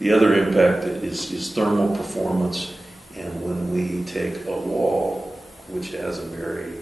The other impact is, is thermal performance, and when we take a wall, which has a very,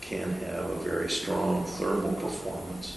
can have a very strong thermal performance,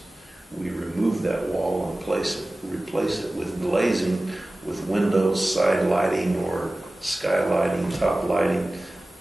we remove that wall and place it, replace it with glazing, with windows, side lighting, or skylighting, top lighting.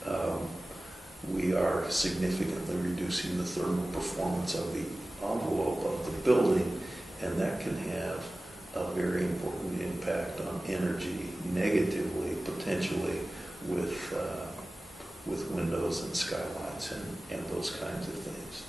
Um, we are significantly reducing the thermal performance of the envelope of the building, and that can have a very important impact on energy negatively, potentially, with, uh, with windows and skylights and, and those kinds of things.